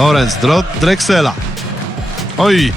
Lorenz, Drexela. Oj,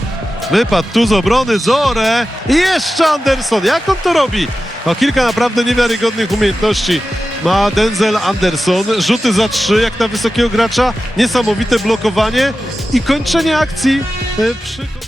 wypadł tu z obrony Zore i jeszcze Anderson. Jak on to robi? No kilka naprawdę niewiarygodnych umiejętności ma Denzel Anderson. Rzuty za trzy, jak na wysokiego gracza. Niesamowite blokowanie i kończenie akcji e, przy...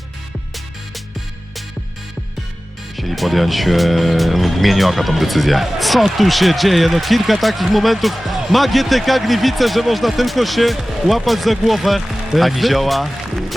Musieli podjąć e, w mgnieniu oka tą decyzję. Co tu się dzieje? No kilka takich momentów ma GTK Gliwice, że można tylko się łapać za głowę. E, Ani wy- zioła,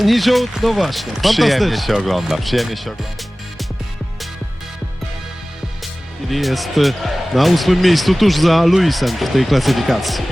Nizioł, no właśnie, przyjemnie fantastycznie. się ogląda, przyjemnie się ogląda. chwili jest y, na ósmym miejscu tuż za Luisem w tej klasyfikacji.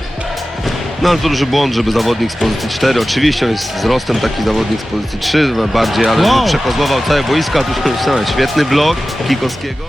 No ale to duży błąd, żeby zawodnik z pozycji 4, oczywiście on jest wzrostem taki zawodnik z pozycji 3 bardziej, ale Wow. przekozłował całe boiska, tu się świetny blok Kikowskiego.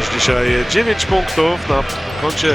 Już dzisiaj 9 punktów na koncie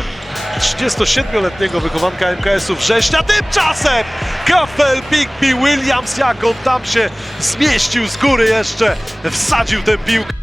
37-letniego wychowanka MKS-u września. Tymczasem Kafel Bigby Williams, jak on tam się zmieścił z góry jeszcze, wsadził tę piłkę.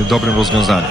E, dobrym rozwiązaniem.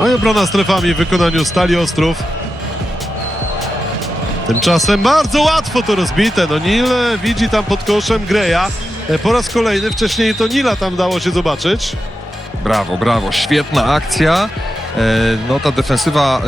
A i obrona strefami w wykonaniu Stali Ostrów. Tymczasem bardzo łatwo to rozbite. No Nil widzi tam pod koszem Greja. E, Po raz kolejny, wcześniej to Nila tam dało się zobaczyć. Brawo, brawo, świetna akcja. E, No ta defensywa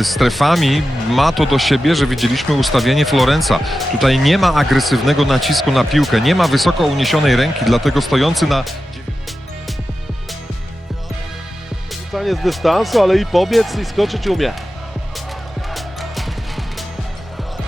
e, strefami ma to do siebie, że widzieliśmy ustawienie Florenca. Tutaj nie ma agresywnego nacisku na piłkę, nie ma wysoko uniesionej ręki, dlatego stojący na Rzucanie z dystansu, ale i pobiec i skoczyć umie.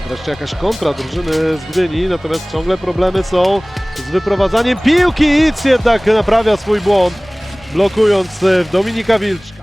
Wreszcie jakaś kontra drużyny z Gdyni, natomiast ciągle problemy są z wyprowadzaniem piłki. Nic jednak naprawia swój błąd, blokując e, Dominika Wilczka.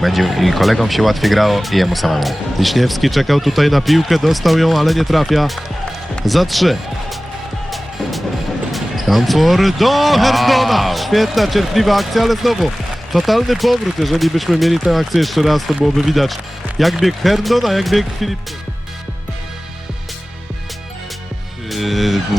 Będzie i kolegom się łatwiej grało i jemu samemu. Wiśniewski czekał tutaj na piłkę, dostał ją, ale nie trafia. Za trzy. Stamford do Herdona. Świetna, cierpliwa akcja, ale znowu fatalny powrót. Jeżeli byśmy mieli tę akcję jeszcze raz, to byłoby widać jak biegł Herdon, a jak biegł Filip.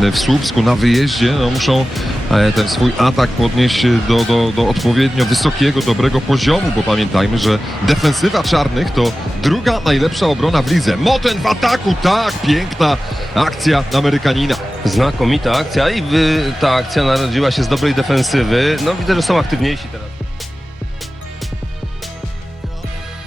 E, w Słupsku na wyjeździe no, muszą e, ten swój atak podnieść do, do, do odpowiednio wysokiego, dobrego poziomu, bo pamiętajmy, że defensywa czarnych to druga najlepsza obrona w lidze. Moten w ataku, tak, piękna akcja Amerykanina. Znakomita akcja i wy, ta akcja narodziła się z dobrej defensywy. No widać, że są aktywniejsi teraz.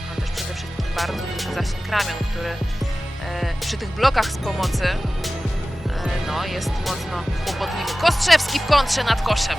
ma też przede wszystkim bardzo duży zasięg ramion, który e, przy tych blokach z pomocy no, jest mocno kłopotliwy. Kostrzewski w kontrze nad koszem.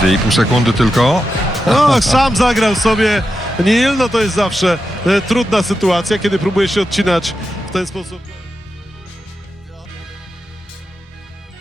Dwie i pół sekundy tylko. No, sam zagrał sobie Nil, no to jest zawsze e, trudna sytuacja, kiedy próbuje się odcinać w ten sposób.